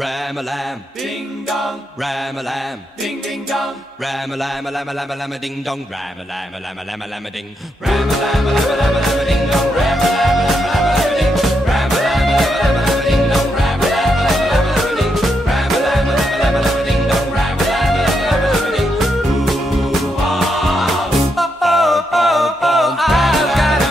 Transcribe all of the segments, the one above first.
Ram a lam, ding dong, ram a lam, ding ding dong, ram a lam a lam a lam a lam a ding dong, ram a lam a lam a lam a lam a ding, ram a lam a lam a lam a lam a ding dong, ram a lam a lam a lam a lam a ding, ram a lam a lam a lam a lam a ding dong, ram a lam a lam a lam a lam a ding, ram a lam a lam a lam a lam a ding dong, ram a lam a lam a lam a lam a ding. Ooh ah, oh oh oh oh, I've got a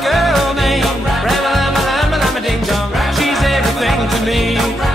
girl named Lama Lama Lama Ding Dong. She's everything to me.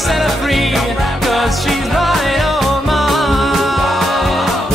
Set her free, cause she's mine, oh mine.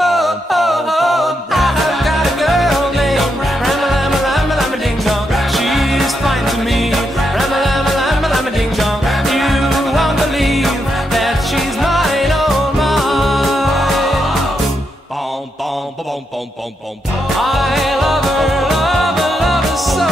Oh oh oh, I've got a girl named Rama Lama Lama Lama Ding Dong. She's fine to me. Rama Lama Lama Lama Ding Dong. You won't believe that she's mine, oh mine. bom bom bom bom bom bom bom. I love her, love her, love her so,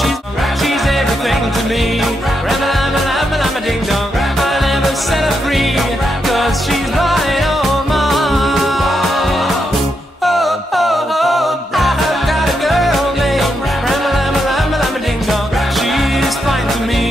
she's she's everything to me. Lama lama lama ding dong. I'll never set her free, cause she's mine, oh mine. Oh oh oh, I've got a girl named lama lama lama ding dong. She's fine to me.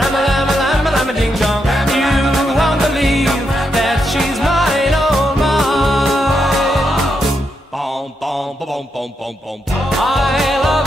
Lama lama lama ding dong. You won't believe that she's mine, oh mine. Bom bom bom bom bom bom bom. I love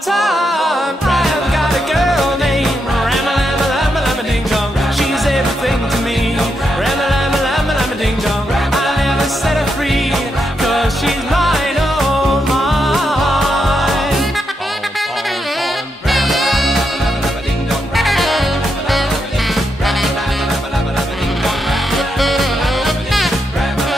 time,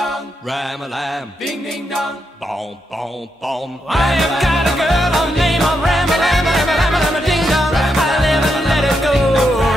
dong, ram a lam, ding ding dong, boom boom boom. I have got a girl, her name I'm ram a lam, ram a lam, ram a ding dong. I live and let it go,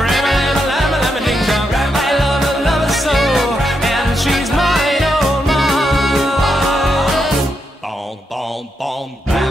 ram a lam, ram a lam, ding dong. I love her, love her so, and she's mine, oh mine. Boom boom boom.